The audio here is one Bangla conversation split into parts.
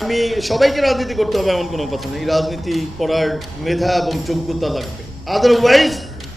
আমি সবাইকে রাজনীতি করতে হবে এমন কোনো কথা নেই। রাজনীতি করার মেধা এবং যোগ্যতা লাগবে। আদারওয়াইজ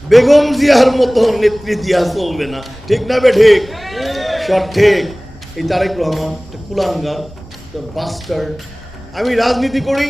বেগম জিয়ার মতো নেত্রী দিয়া চলবে না। ঠিক না বে ঠিক? সব ঠিক। এই তারেক রহমান কুলাঙ্গার বাস্টার আমি রাজনীতি করি,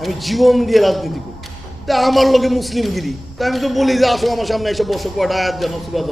আমি জীবন দিয়ে রাজনীতি করি। তা আমার লোকে মুসলিমগিরি। তা আমি তো বলি যে, আসো আমার সামনে এসে বসো কটা আয়াত জানো, সুরা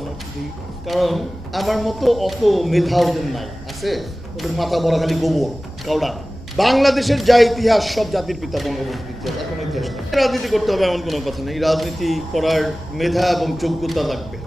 কারণ আমার মতো অত মেধা ওদের নাই। আছে? ওদের মাথা বড় খালি গোবর কাউডা বাংলাদেশের যা ইতিহাস, সব জাতির পিতা বঙ্গবন্ধুর ইতিহাস। এখন ইতিহাস রাজনীতি করতে হবে এমন কোনো কথা নেই। রাজনীতি করার মেধা এবং যোগ্যতা লাগবে,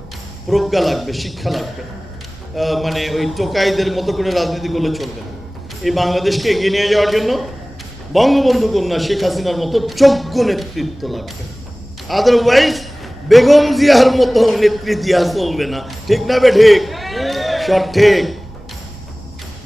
প্রজ্ঞা লাগবে, শিক্ষা লাগবে। মানে ওই টোকাইদের মতো করে রাজনীতি করলে চলবে না। এই বাংলাদেশকে এগিয়ে নিয়ে যাওয়ার জন্য বঙ্গবন্ধু কন্যা শেখ হাসিনার মতো যোগ্য নেতৃত্ব লাগবে। আদারওয়াইজ বেগম জিয়ার মতো নেত্রী দিয়া চলবে না। ঠিক না বে ঠিক? সব ঠিক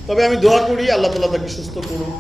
তবে আমি দোয়া করি, আল্লাহ তালা তাকে সুস্থ করুন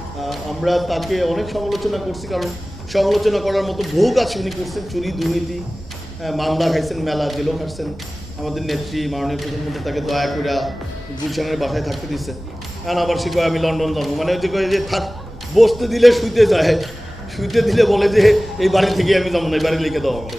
আমরা তাকে অনেক সমালোচনা করছি, কারণ সমালোচনা করার মতো বহু কাজ উনি করছেন, চুরি, দুর্নীতি মামলা খাইছেন, মেলা, জেলও খাটছেন। আমাদের নেত্রী, মাননীয় প্রধানমন্ত্রী তাকে দয়া করে গুলশানের বাসায় থাকতে দিচ্ছে আর আবার সে আমি লন্ডন যাব। মানে ওই যে, থাক, বসতে দিলে শুইতে যায়। শুইতে দিলে বলে যে, এই বাড়ি থেকে আমি যাব না, এই বাড়ি লিখে দাও আমাকে।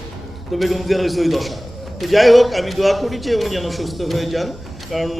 তো বেগম জিয়ার হয়েছে ওই দশা। তো যাই হোক, আমি দোয়া করি যে উনি যেন সুস্থ হয়ে যান। কারণ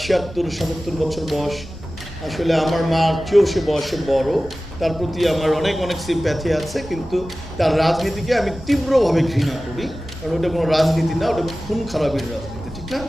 ছিয়াত্তর, সাতাত্তর বছর বয়স। আসলে আমার মার চেয়েও সে বয়সে বড়। তার প্রতি আমার অনেক অনেক সিম্প্যাথি আছে, কিন্তু তার রাজনীতিকে আমি তীব্রভাবে ঘৃণা করি। কারণ ওটা কোনো রাজনীতি না, ওটা খুন খারাপের রাজনীতি, ঠিক না?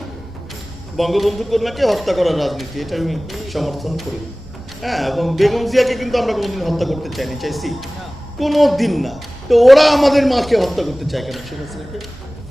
বঙ্গবন্ধু কন্যাকে হত্যা করার রাজনীতি, এটা আমি সমর্থন করি। হ্যাঁ এবং বেগম জিয়াকে কিন্তু আমরা কোনোদিন হত্যা করতে চাইনি, চাইছি। কোনো দিন না। তো ওরা আমাদের মাকে হত্যা করতে চায় কেন, শেখ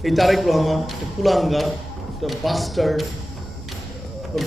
এই তারেক রহমান, একটা কুলাঙ্গার বাস্টার্ড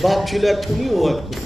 বাপ ছিল এক খুনি, ও এক খুনি।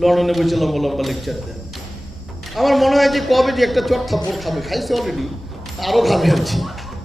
লন্ডনে বসে লম্বা লম্বা লেকচার দেন। আমার মনে হয় যে কবে যে একটা চট থাপ্পড় খাবে, খাইছে অলরেডি আরও খাবে কি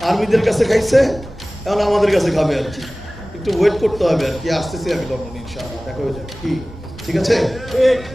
আর্মিদের কাছে খাইছে, এখন আমাদের কাছে খাবে আর কি একটু ওয়েট করতে হবে আর কি, আসতেছি আমি লন্ডনে, ইনশাআল্লাহ। দেখা হয়ে যাবে কি? ঠিক আছে?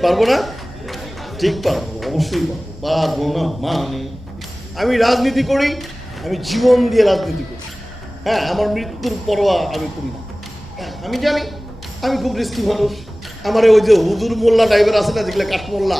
পারব না? ঠিক পারব, অবশ্যই পারব। পারব না মানে? আমি রাজনীতি করি, আমি জীবন দিয়ে রাজনীতি করি। হ্যাঁ আমার মৃত্যুর পরোয়া আমি করি না। আমি জানি, আমি খুব রিস্কি মানুষ। আমার ওই যে হুজুর মোল্লা টাইপের আছে না, যেগুলো কাঠমোল্লা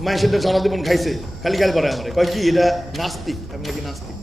মায়ের সেটা সারা জীবন খাইছে, খালি খালি পারে আমার। কয় কি, এটা নাস্তিক? আমি নাকি নাস্তিক?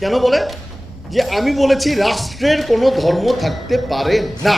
কেন বলে? যে আমি বলেছি, রাষ্ট্রের কোনো ধর্ম থাকতে পারে না।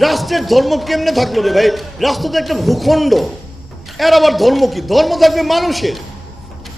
রাষ্ট্রের ধর্ম কেমনে থাকল রে ভাই? রাষ্ট্র তো একটা ভূখণ্ড। এর আবার ধর্ম কি? ধর্ম থাকবে মানুষের।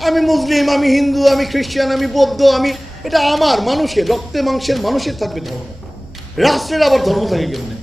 আমি মুসলিম, আমি হিন্দু, আমি খ্রিস্টান, আমি বৌদ্ধ, আমি এটা আমার, মানুষের, রক্তে মাংসের মানুষের থাকবে ধর্ম। রাষ্ট্রের আবার ধর্ম থাকে কেমনে?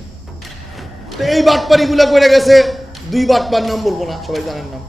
তো এই বাটপাড়িগুলো করে গেছে, দুই বাটপার নাম বলব না, সবাই জানেন নাম।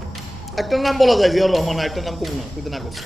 একটা নাম বলা যায় জিয়াউর রহমান একটা নাম কমু না কিন্তু না করছে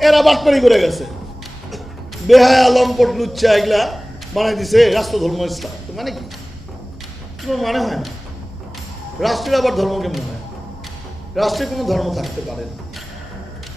এরা বাটপাড়ি করে গেছে। বেহায়া, লম্পট, লুচ্চা এগুলা বানাই দিছে রাষ্ট্র ধর্ম ইসলাম মানে কি? কোনো মানে হয় না। রাষ্ট্রের আবার ধর্ম কেমন হয়? রাষ্ট্রে কোনো ধর্ম থাকতে পারে না।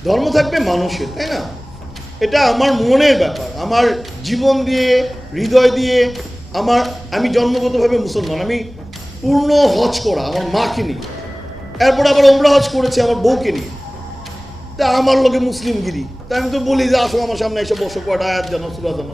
ধর্ম থাকবে মানুষের, তাই না? এটা আমার মনের ব্যাপার। আমার জীবন দিয়ে, হৃদয় দিয়ে, আমার, আমি জন্মগতভাবে মুসলমান, আমি পূর্ণ হজ করা, আমার মাকে নিয়ে। এরপর আবার ওমরা হজ করেছে, আমার বউকে নিয়ে। তা আমার লোকে মুসলিমগিরি। তা আমি তো বলি যে, আসো আমার সামনে এসে বসো কটা আয়াত জানো, সুরা জানো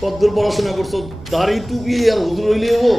কদ্দূর পড়াশোনা করছ, দাড়ি টুপি আর হুজুর হইলে ও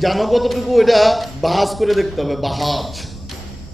জানো কতটুকু? এটা বাহাজ করে দেখতে হবে, বাহাজ।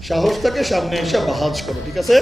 সাহস থাকে সামনে এসে বাহাজ করো, ঠিক আছে?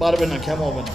পারবে না, ক্ষমা হবে না।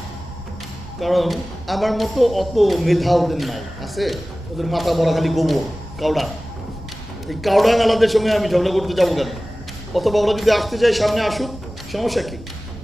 কারণ আমার মতো অত মেধা ওদের নাই, আছে? ওদের মাথা বড় খালি গোবর কাউডা এই কাউডা নালাদের সঙ্গে আমি ঝগড়া করতে যাব কেন? অথবা ওরা যদি আসতে চায় সামনে আসুক, সমস্যা কি?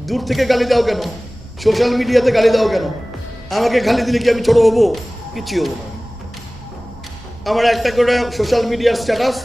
দূর থেকে গালি দাও কেন? সোশ্যাল মিডিয়াতে গালি দাও কেন? আমাকে গালি দিলে কি আমি ছোট হব? কিছুই হব না। আমার একটা করে সোশ্যাল মিডিয়ার স্ট্যাটাস,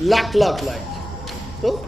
লাখ লাখ লাইক। তো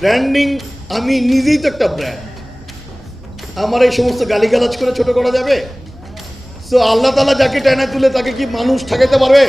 ব্র্যান্ডিং আমি নিজেই তো একটা ব্র্যান্ড আমার এই সমস্ত গালিগালাজ করে ছোট করা যাবে? সো আল্লাহ তালা যাকে টেনে তুলে তাকে কি মানুষ ঠেকাইতে পারবে?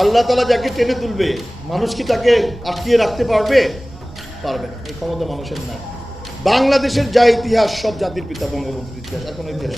আল্লাহ তালা যাকে টেনে তুলবে, মানুষ কি তাকে আটকিয়ে রাখতে পারবে? পারবে না। এই ক্ষমতা মানুষের না বাংলাদেশের যা ইতিহাস, সব জাতির পিতা বঙ্গবন্ধুর ইতিহাস। এখন ইতিহাস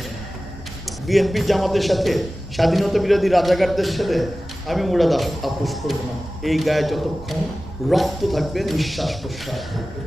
বিএনপি জামাতের সাথে, স্বাধীনতা বিরোধী রাজাকারদের সাথে আমি মুরাদ আপোষ করব না। এই গায়ে যতক্ষণ রক্ত থাকবে, নিঃশ্বাস প্রশ্বাস থাকবে।